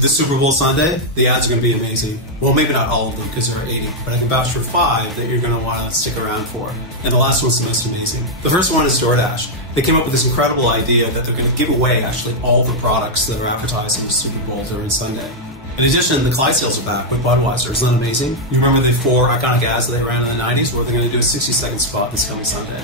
This Super Bowl Sunday, the ads are going to be amazing. Well, maybe not all of them because there are 80, but I can vouch for five that you're going to want to stick around for. And the last one's the most amazing. The first one is DoorDash. They came up with this incredible idea that they're going to give away actually all the products that are advertised in the Super Bowl during Sunday. In addition, the Clydesdales are back with Budweiser. Isn't that amazing? You remember the four iconic ads that they ran in the 90s? Well, they're going to do a 60 second spot this coming Sunday.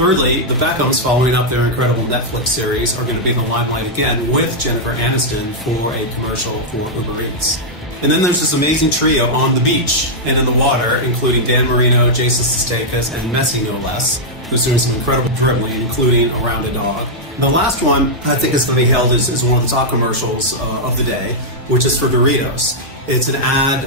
Thirdly, the Beckhams, following up their incredible Netflix series, are going to be in the limelight again with Jennifer Aniston for a commercial for Uber Eats. And then there's this amazing trio on the beach and in the water, including Dan Marino, Jason Sudeikis, and Messi, no less, who's doing some incredible dribbling, including around a dog. The last one I think is going to be held as, as one of the top commercials uh, of the day, which is for Doritos. It's an ad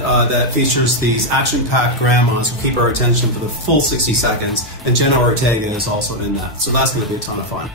uh, that features these action-packed grandmas who keep our attention for the full 60 seconds, and Jenna Ortega is also in that. So that's going to be a ton of fun.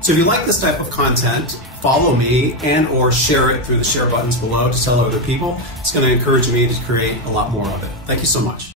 So if you like this type of content, follow me and or share it through the share buttons below to tell other people. It's going to encourage me to create a lot more of it. Thank you so much.